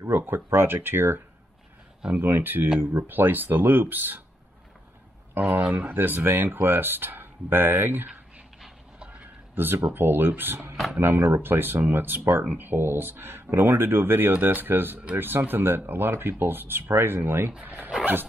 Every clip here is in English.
A real quick project here. I'm going to replace the loops on this VanQuest bag, the zipper pull loops, and I'm going to replace them with Spartan pulls. But I wanted to do a video of this because there's something that a lot of people, surprisingly, just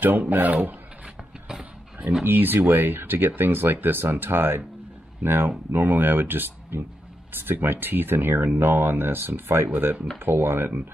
don't know an easy way to get things like this untied. Now, normally I would just stick my teeth in here and gnaw on this and fight with it and pull on it and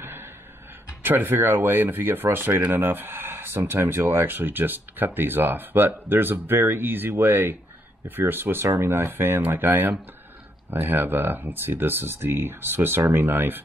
try to figure out a way. And if you get frustrated enough, sometimes you'll actually just cut these off. But there's a very easy way if you're a Swiss Army knife fan like I am. I have, uh, let's see, this is the Swiss Army knife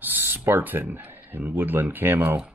Spartan in woodland camo.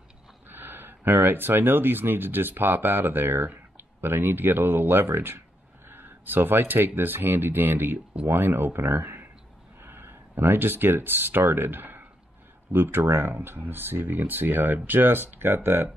All right, so I know these need to just pop out of there, but I need to get a little leverage. So if I take this handy dandy wine opener and I just get it started, looped around. Let's see if you can see how I've just got that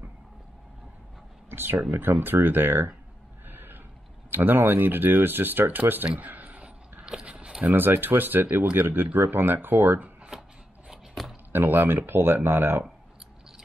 starting to come through there. And then all I need to do is just start twisting. And as I twist it, it will get a good grip on that cord and allow me to pull that knot out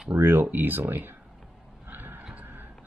real easily.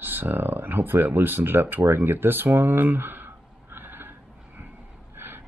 So, and hopefully that loosened it up to where I can get this one.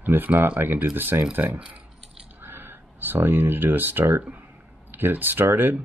And if not, I can do the same thing. So all you need to do is start, get it started,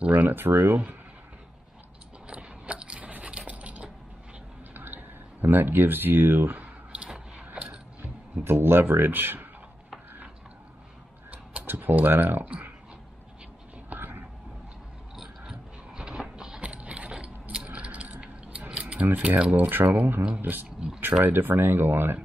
run it through, and that gives you the leverage to pull that out. And if you have a little trouble, well, just try a different angle on it.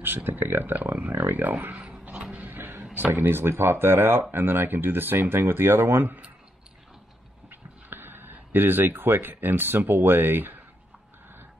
Actually, I think I got that one. There we go. So I can easily pop that out, and then I can do the same thing with the other one. It is a quick and simple way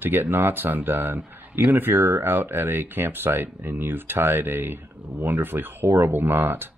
to get knots undone. Even if you're out at a campsite and you've tied a wonderfully horrible knot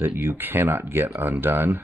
that you cannot get undone,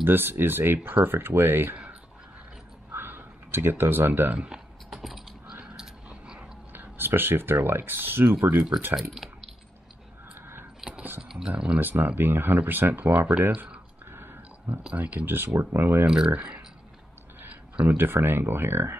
this is a perfect way to get those undone. Especially if they're like super duper tight. That one is not being 100% cooperative. I can just work my way under from a different angle here.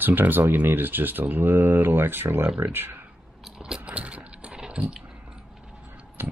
Sometimes all you need is just a little extra leverage. Oh,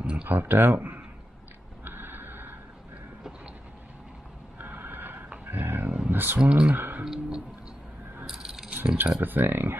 and popped out. And this one, same type of thing.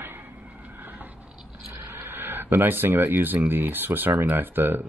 The nice thing about using the Swiss Army knife, the,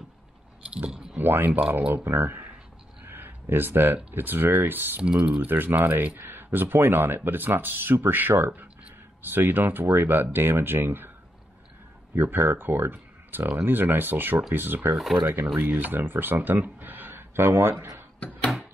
the wine bottle opener, is that it's very smooth. There's not a, there's a point on it, but it's not super sharp so you don't have to worry about damaging your paracord. So, and these are nice little short pieces of paracord. I can reuse them for something if I want.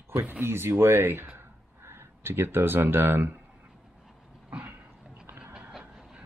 Quick, easy way to get those undone. And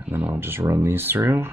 then I'll just run these through.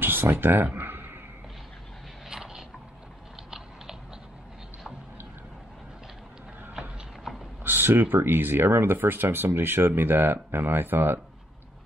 just like that. Super easy. I remember the first time somebody showed me that and I thought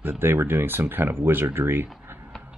that they were doing some kind of wizardry.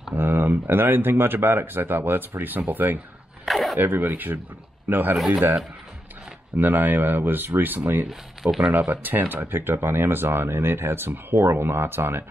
Um, and then I didn't think much about it because I thought, well, that's a pretty simple thing. Everybody should know how to do that. And then I uh, was recently opening up a tent I picked up on Amazon and it had some horrible knots on it.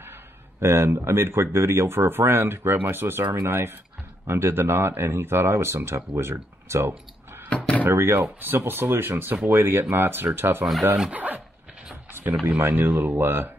And I made a quick video for a friend, grabbed my Swiss Army knife, undid the knot, and he thought I was some type of wizard. So, there we go. Simple solution, simple way to get knots that are tough undone. It's going to be my new little uh,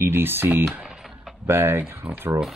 EDC bag. I'll throw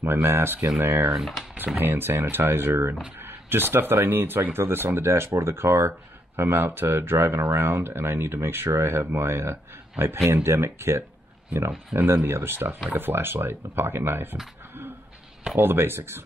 my mask in there and some hand sanitizer and just stuff that I need so I can throw this on the dashboard of the car. If I'm out uh, driving around and I need to make sure I have my uh, my pandemic kit you know, and then the other stuff like a flashlight, a pocket knife, and all the basics.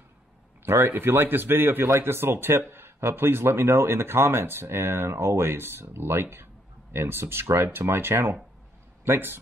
All right, if you like this video, if you like this little tip, uh, please let me know in the comments. And always like, and subscribe to my channel. Thanks.